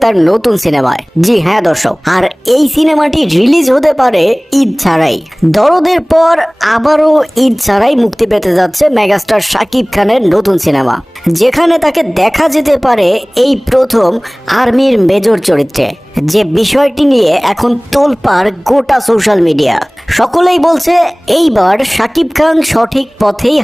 তার নতুন সিনেমায়। জি হ্যাঁ দর্শক। আর এই সিনেমাটি রিলিজ হতে পারে ঈদ ছাড়াই। দরদের পর আবারও ঈদ ছাড়াই মুক্তি পেতে যাচ্ছে মেগাস্টার শাকিব খানের নতুন সিনেমা। যেখানে তাকে দেখা যেতে পারে এই প্রথম আর্মির মেজর চরিত্রে। যে বিষয়টি নিয়ে এখন তোলপাড় গোটা সোশ্যাল মিডিয়া। সকলেই বলছে, এইবার শাকিব খান সঠিক পথেই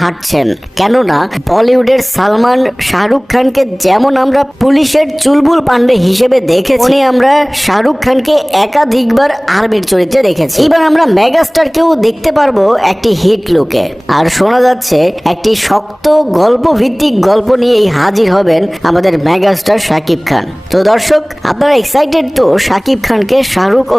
হাঁটছেন। কেননা, বলিউডের সালমান শাহরুখ খানকে যেমন আমরা পুলিশের চুলবুল পান্ডে হিসেবে দেখেছি আমরা শাহরুখ খানকে একাধিকবার আর্মির চরিত্রে দেখেছি। এবার আমরা মেগাস্টারকেও দেখতে পারব একটি হিট লুকে। আর শোনা যাচ্ছে, একটি শক্ত গল্প ভিত্তিক গল্প নিয়েই হাজির হবেন আমাদের মেগাস্টার শাকিব খান। তো দর্শক, আপনারা এক্সাইটেড তো শাকিব খানকে শাহরুখ ও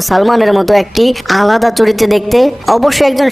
সালমানের মতো একটি আলাদা চরিত্রে দেখতে অবশ্যই একজন